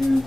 Ooh.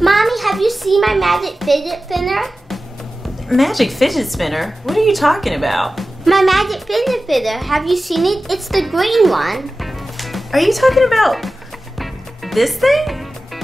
Mommy, have you seen my magic fidget spinner? Magic fidget spinner? What are you talking about? My magic fidget spinner. Have you seen it? It's the green one. Are you talking about this thing?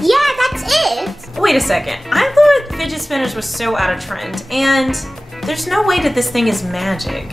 Yeah, that's it. Wait a second. I thought fidget spinners were so out of trend, and there's no way that this thing is magic.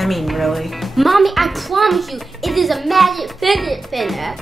I mean, really. Mommy, I promise you, it is a magic fidget spinner.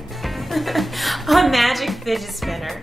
a magic fidget spinner.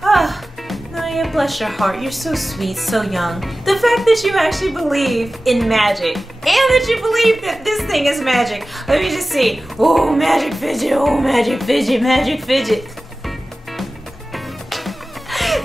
Ah, Naiah, bless your heart. You're so sweet, so young. The fact that you actually believe in magic and that you believe that this thing is magic. Let me just see. Oh, magic fidget. Oh, magic fidget. Magic fidget.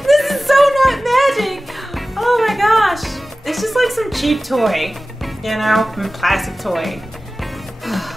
This is so not magic. Oh my gosh. It's just like some cheap toy. You know, plastic toy.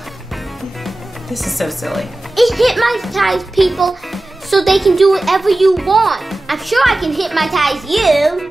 This is so silly. It hypnotizes people so they can do whatever you want. I'm sure I can hypnotize you.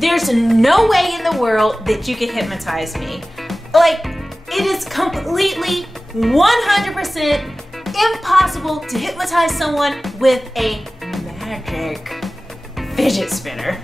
There's no way in the world that you can hypnotize me. Like, it is completely 100% impossible to hypnotize someone with a magic fidget spinner.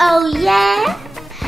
Oh yeah?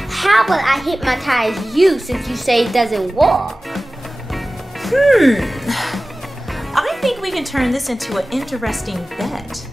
How about I hypnotize you since you say it doesn't work? Hmm. I think we can turn this into an interesting bet.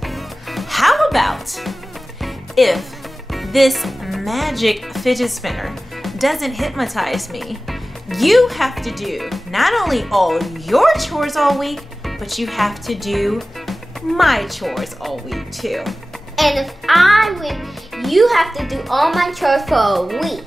How about if this magic fidget spinner doesn't hypnotize me, you have to do not only all your chores all week, but you have to do my chores all week too. And if I win, you have to do all my chores for a week.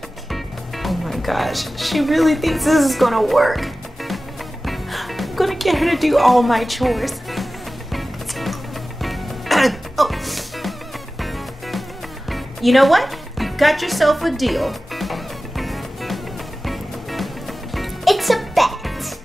Oh my gosh, she really thinks this is gonna work. I'm gonna get her to do all my chores. oh. You know what? You got yourself a deal. It's a bet.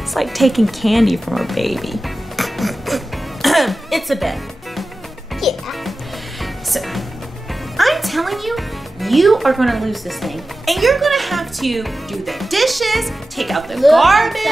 It's like taking candy from a baby. it's a bet. Telling you, you are going to lose this thing. And you're going to have to do the dishes, take out the Look garbage.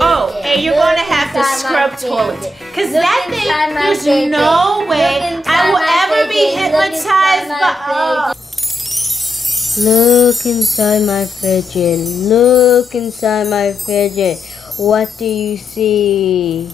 Oh, and you're Look going to have to scrub toilets. Because Look that thing, there's no way I will ever be fidget. Look inside hypnotized by. fidget. Oh. Look inside my fridge. Look inside my fridge. What do you see?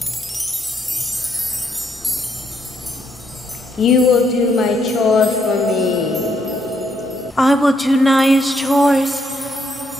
You will do my chores for me. I will do Naiah's chores.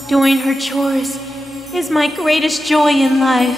Doing her chores is my greatest joy in life.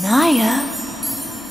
Naiah,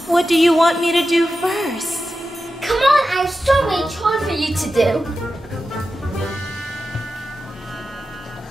what do you want me to do first? Come on, I have so many chores for you to do.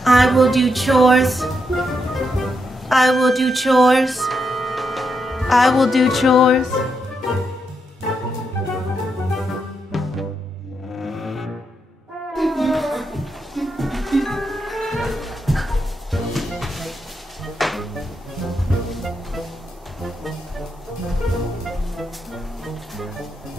I will do chores. I will do chores. I will do chores.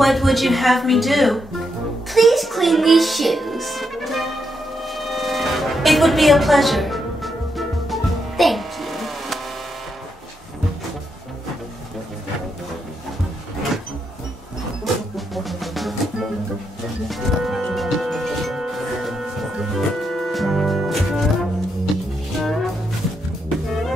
What would you have me do? Please clean these shoes. It would be a pleasure.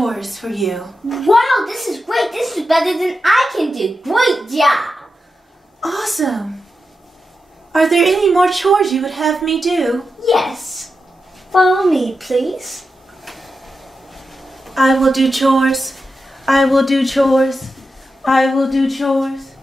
Chores for you. Wow, this is great. This is better than I can do. Great job. Awesome. Are there any more chores you would have me do? Yes. Follow me, please. I will do chores. I will do chores. I will do chores.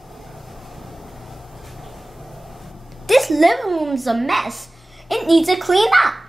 This living room's a mess. It needs a clean up.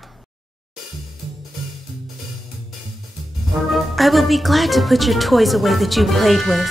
I will be glad to put your toys away that you played with.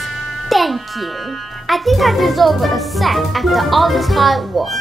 Thank you. I think I deserve a set after all this hard work.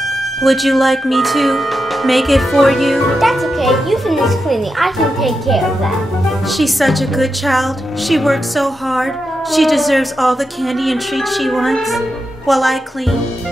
Would you like me to? make it for you? That's okay. You finish cleaning. I can take care of that. She's such a good child. She works so hard. She deserves all the candy and treats she wants while I clean.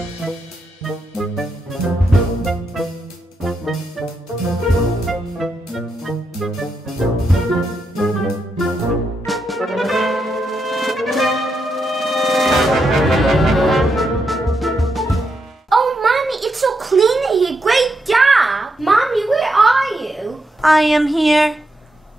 I am here.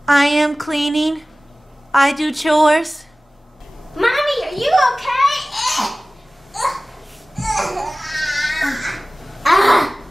I am cleaning. I do chores. Mommy, are you okay? Ah,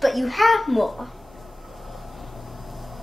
but you have more.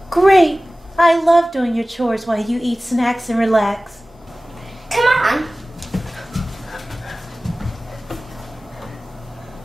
Great. I love doing your chores while you eat snacks and relax. Come on.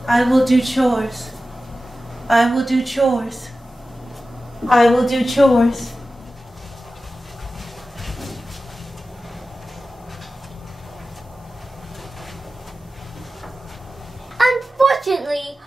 I will do chores. I will do chores. I will do chores. Unfortunately,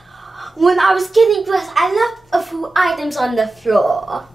when I was getting dressed, I left a few items on the floor.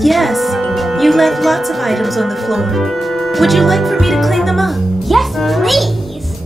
Yes, you left lots of items on the floor. Would you like for me to clean them up? Yes, please.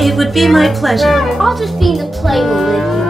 It would be my pleasure. I'll just be in the playroom if you need me.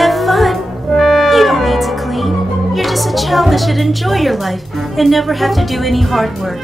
Have fun. You don't need to clean. You're just a child that should enjoy your life and never have to do any hard work.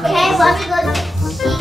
Okay, let me go see.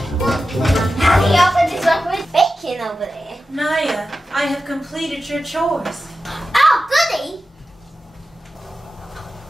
How do you open this up bacon over there? Naiah, I have completed your chores. Oh, goody!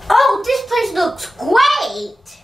Oh, this place looks great!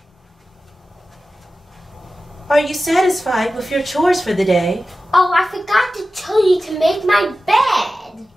Are you satisfied with your chores for the day? Oh, I forgot to tell you to make my bed.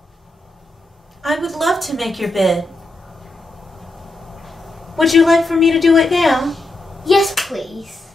I would love to make your bed. Would you like for me to do it now? Yes, please.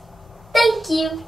Thank you.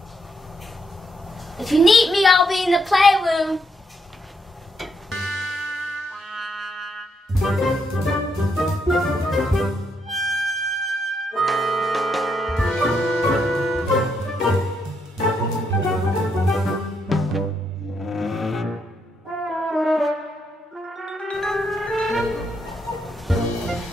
If you need me, I'll be in the playroom.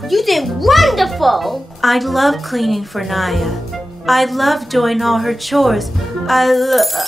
Job! You did wonderful! I love cleaning for Naiah. I love doing all her chores. I lo- uh,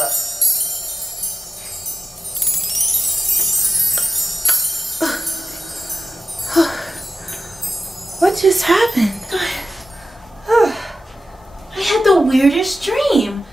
uh, What just happened? I had the weirdest dream.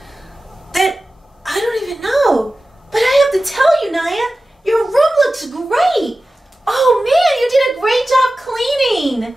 That I don't even know. But I have to tell you, Naiah, your room looks great. Oh man, you did a great job cleaning.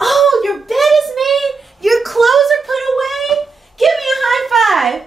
Oh, your bed is made. Your clothes are put away. Give me a high five.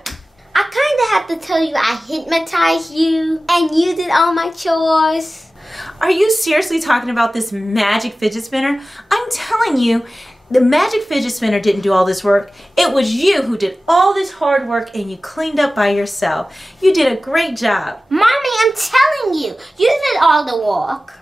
I kind of have to tell you I hypnotized you and you did all my chores. Are you seriously talking about this magic fidget spinner? I'm telling you, the magic fidget spinner didn't do all this work. It was you who did all this hard work and you cleaned up by yourself. You did a great job. Mommy, I'm telling you, you did all the work.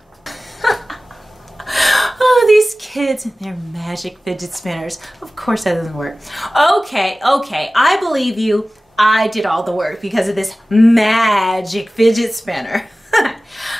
Oh, these kids and their magic fidget spinners. Of course that doesn't work. Okay, okay, I believe you. I did all the work because of this magic fidget spinner.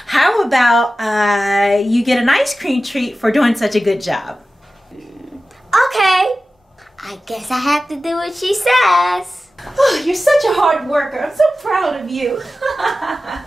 How about uh, you get an ice cream treat for doing such a good job? Okay. I guess I have to do what she says. Oh, you're such a hard worker. I'm so proud of you.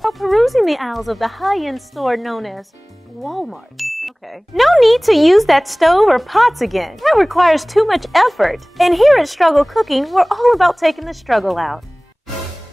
While perusing the aisles of the high-end store known as Walmart. Okay. No need to use that stove or pots again. That requires too much effort. And here at Struggle Cooking, we're all about taking the struggle out.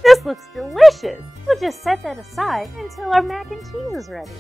This looks delicious. We'll just set that aside until our mac and cheese is ready.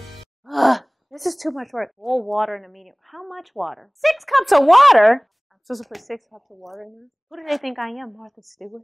Ugh, this is too much work. Boil water in a medium. How much water? Six cups of water? I'm supposed to put six cups of water in there? Who do they think I am, Martha Stewart?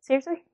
Seriously?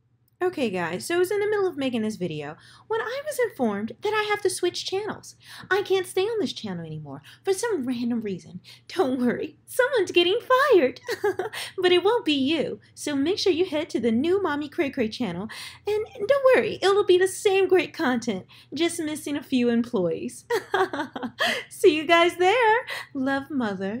Okay, guys, so I was in the middle of making this video when I was informed that I have to switch channels. I can't stay on this channel anymore for some random reason. Don't worry, someone's getting fired. but it won't be you, so make sure you head to the new Mommy Cray Cray channel and don't worry, it'll be the same great content, just missing a few employees. See you guys there. Love, Mother.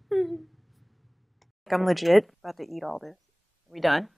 I'm legit about to eat all this. Are we done?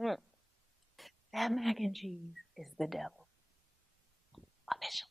Mm. That mac and cheese is the devil. Officially.